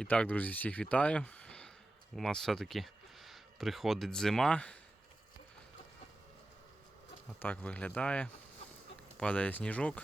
І так, друзі, всіх вітаю. У нас все-таки приходить зима. Отак виглядає. Падає сніжок.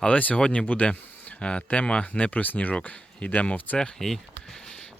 Але сьогодні буде е, тема не про сніжок. Йдемо в цех і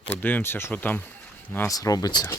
подивимося, що там у нас робиться.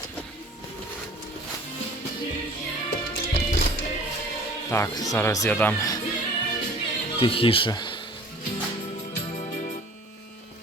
Так, зараз я дам тихіше.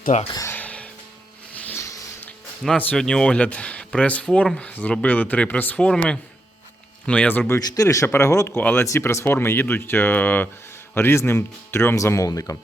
Так. У нас сьогодні огляд прес-форм. Зробили три прес-форми. Ну, я зробив чотири ще перегородку, але ці прес-форми їдуть е, різним трьом замовникам.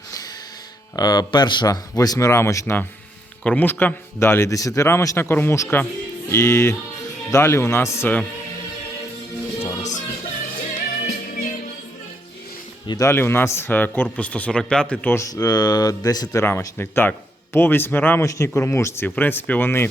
Е, перша восьмирамочна кормушка, далі десятирамочна кормушка. І далі у нас. е, зараз. І далі у нас е, корпус 145, тож е, 10-рамочник. Так, по 8-рамочній кормушці, в принципі, вони,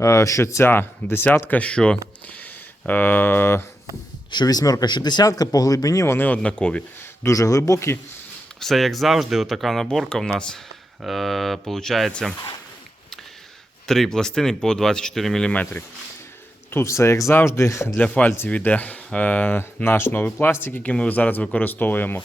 е, що ця десятка, що, е, що вісьмерка, що десятка, по глибині вони однакові. Дуже глибокі. Все як завжди, отака наборка у нас е, получається три пластини по 24 мм. Тут все як завжди. Для фальців йде е, наш новий пластик, який ми зараз використовуємо.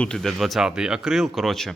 Тут йде 20-й акрил. Коротше,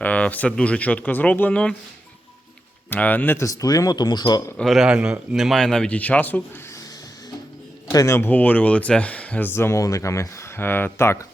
е, все дуже чітко зроблено. Е, не тестуємо, тому що реально немає навіть і часу. Та й не обговорювали це з замовниками. Е, так.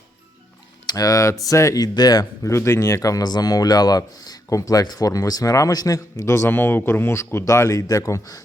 Це йде людині, яка в нас замовляла комплект форм восьмирамочних. До замовив кормушку. Далі йде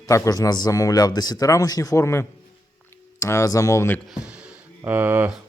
також в нас замовляв 10-рамочні форми. Замовник.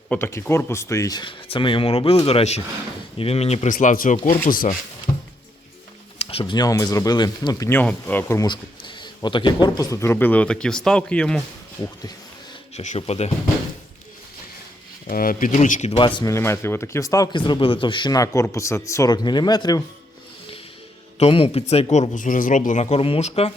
Отакий корпус стоїть. Це ми йому робили, до речі. І він мені прислав цього корпуса, щоб з нього ми зробили ну, під нього е, кормушку. Отакий корпус. Тут робили отакі вставки йому. Ух ти, ще що впаде. Під ручки 20 мм отакі вставки зробили, товщина корпуса 40 мм. Тому під цей корпус вже зроблена кормушка.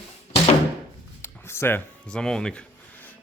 Все, замовник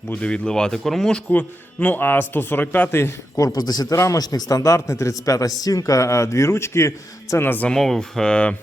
буде відливати кормушку. Ну а 145 корпус 10-рамочник, стандартний, 35-та стінка, е, дві ручки. Це нас замовив е,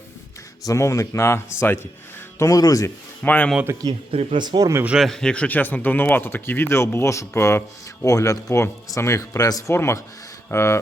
замовник на сайті. Тому, друзі, маємо такі три прес-форми. Вже, якщо чесно, давновато такі відео було, щоб е, огляд по самих прес-формах.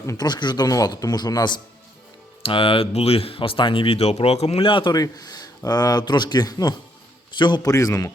Ну, трошки вже давновато, тому що у нас були останні відео про акумулятори. Трошки ну, всього по-різному.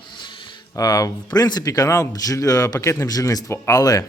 В принципі, канал е, пакетне бджільництво, але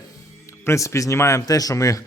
в принципі знімаємо те, що ми е,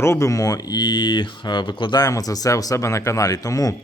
робимо, і е, викладаємо це все у себе на каналі. Тому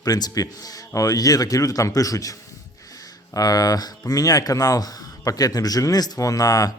в принципі, є такі люди, там пишуть: поміняй канал пакетне бджільництво на.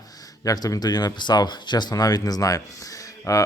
Як то він тоді написав, чесно, навіть не знаю.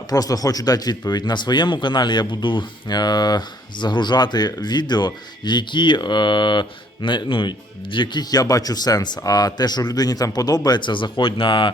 Просто хочу дати відповідь. На своєму каналі я буду загружати відео, які, ну, в яких я бачу сенс. А те, що людині там подобається, заходь на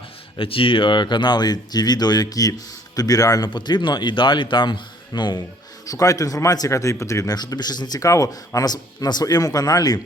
ті е, канали, ті відео, які тобі реально потрібно, і далі там. ну, Шукай ту інформацію, яка тобі потрібна. Якщо тобі щось не цікаво, а на, на своєму каналі.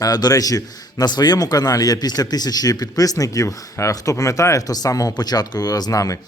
Е, До речі, на своєму каналі я після тисячі підписників. е, Хто пам'ятає, хто з самого початку з нами,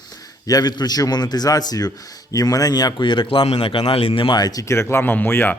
я відключив монетизацію, і в мене ніякої реклами на каналі немає, тільки реклама моя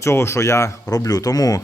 цього, що я роблю. Тому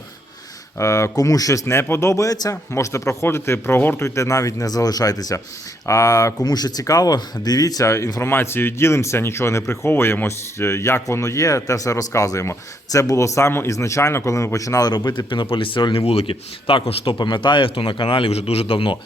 кому щось не подобається, можете проходити, прогортуйте, навіть не залишайтеся. А кому що цікаво, дивіться, інформацією ділимося, нічого не приховуємо. Е, Як воно є, те все розказуємо. Це було саме ізначально, коли ми починали робити пінополістирольні вулики. Також хто пам'ятає, хто на каналі вже дуже давно.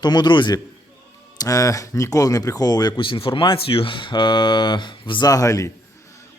Тому, друзі, е, ніколи не приховував якусь інформацію е, взагалі.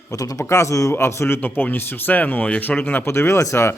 От, тобто показую абсолютно повністю все. Ну, якщо людина подивилася,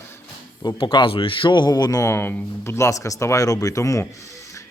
показую, з чого воно, будь ласка, ставай роби. Тому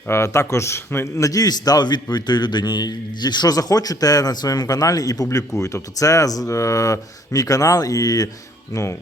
е, також, ну, надіюсь, дав відповідь той людині. Що захочу, те на своєму каналі і публікую. Тобто, це е, мій канал і ну,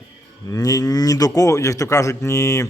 ні, ні до кого, як то кажуть, ні.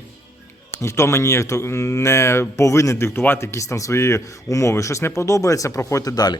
Ніхто мені не повинен диктувати якісь там свої умови. Щось не подобається, проходьте далі.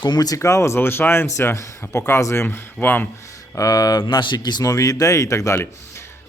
Кому цікаво, залишаємося, показуємо вам е, наші якісь нові ідеї і так далі.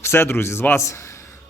Все, друзі, з вас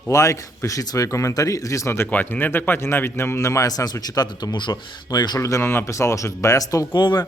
лайк, пишіть свої коментарі. Звісно, адекватні. Неадекватні навіть не, немає сенсу читати, тому що ну, якщо людина написала щось безтолкове,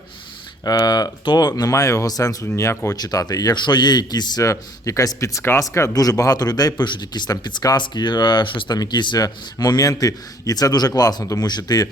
е, то немає його сенсу ніякого читати. І Якщо є якісь, е, якась підсказка, дуже багато людей пишуть якісь там підсказки, е, щось там, якісь моменти, і це дуже класно, тому що ти,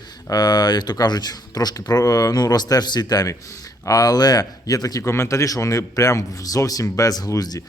як то кажуть, трошки ну, ростеш в цій темі. Але є такі коментарі, що вони прям зовсім безглузді.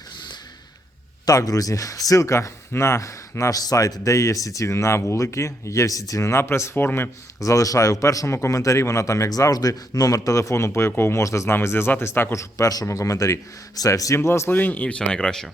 Так, друзі, ссылка на наш сайт, де є всі ціни на вулики, є всі ціни на прес-форми. Залишаю в першому коментарі. Вона там, як завжди, номер телефону, по якому можете з нами зв'язатись, також в першому коментарі. Все, всім благословінь і всього найкращого.